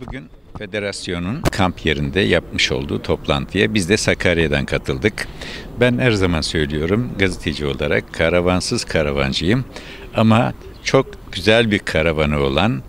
Bugün federasyonun kamp yerinde yapmış olduğu toplantıya biz de Sakarya'dan katıldık. Ben her zaman söylüyorum gazeteci olarak karavansız karavancıyım ama çok güzel bir karavanı olan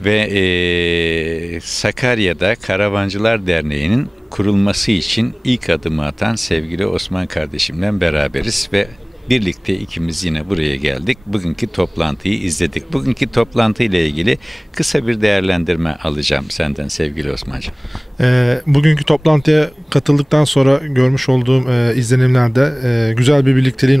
ve eee, Sakarya'da Karavancılar Derneği'nin kurulması için ilk adımı atan sevgili Osman kardeşimle beraberiz ve birlikte ikimiz yine buraya geldik. Bugünkü toplantıyı izledik. Bugünkü toplantı ile ilgili kısa bir değerlendirme alacağım senden sevgili Osman'cığım. Ee, bugünkü toplantıya katıldıktan sonra görmüş olduğum e, izlenimlerde e, güzel bir birlikteliğin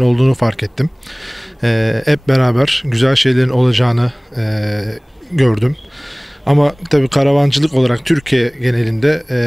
olduğunu fark ettim. E, hep beraber güzel şeylerin olacağını e, gördüm. Ama tabii karavancılık olarak Türkiye genelinde e,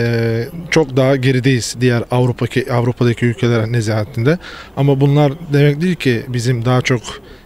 çok daha gerideyiz diğer Avrupa'daki Avrupa'daki ülkeler nezahatinde. Ama bunlar demek değil ki bizim daha çok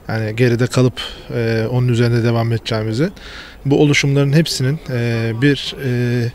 yani geride kalıp e, onun üzerinde devam edeceğimizi. Bu oluşumların hepsinin e, bir e,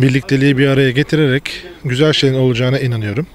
birlikteliği bir araya getirerek güzel şeyin olacağına inanıyorum.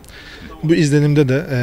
Bu izlenimde de e,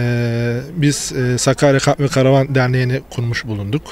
biz e, Sakarya Kamp ve Karavan Derneği'ni kurmuş bulunduk.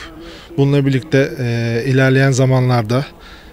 Bununla birlikte e, ilerleyen zamanlarda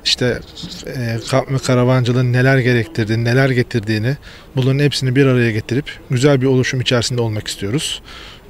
işte e, ve karavancılığın neler gerektirdiğini, neler getirdiğini bunların hepsini bir araya getirip güzel bir oluşum içerisinde olmak istiyoruz.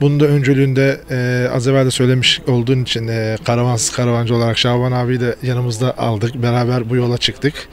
Bunun da öncülüğünde e, az evvel de söylemiş olduğun için e, karavansız karavancı olarak Şaban abi de yanımızda aldık. Beraber bu yola çıktık.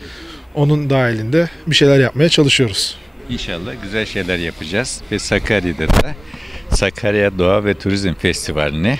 Onun dahilinde bir şeyler yapmaya çalışıyoruz. İnşallah güzel şeyler yapacağız ve Sakarya'da da Sakarya Doğa ve Turizm Festivali'ni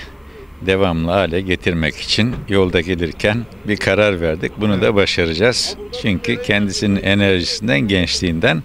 devamlı hale getirmek için yolda gelirken bir karar verdik. Bunu da başaracağız. Çünkü kendisinin enerjisinden, gençliğinden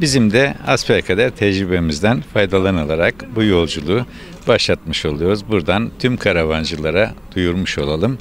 bizim de asbelkader tecrübemizden faydalanılarak bu yolculuğu başlatmış oluyoruz. Buradan tüm karavancılara duyurmuş olalım.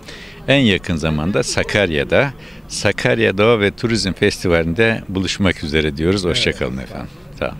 En yakın zamanda Sakarya'da Sakarya Doğa ve Turizm Festivali'nde buluşmak üzere diyoruz. Hoşçakalın efendim. Olun.